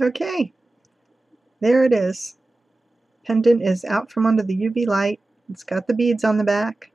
Okay, there it is. Pendant is out from under the UV light. It's got the beads on the back.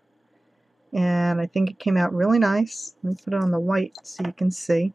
And I think it came out really nice. Let me put it on the white so you can see.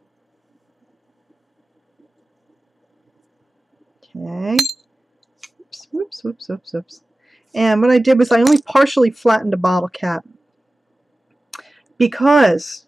Okay. Oops, whoops, whoops, whoops, whoops. And what I did was I only partially flattened the bottle cap because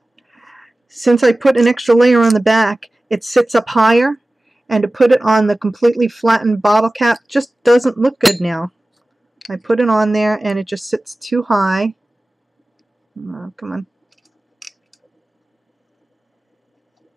since I put an extra layer on the back, it sits up higher and to put it on the completely flattened bottle cap just doesn't look good now. I put it on there and it just sits too high. Oh, come on.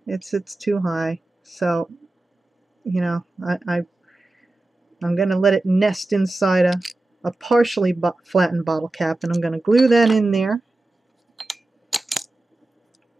It sits too high. So, you know, I, I I'm going to let it nest inside a, a partially flattened bottle cap and I'm going to glue that in there.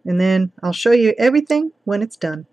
And then I'll show you everything when it's done.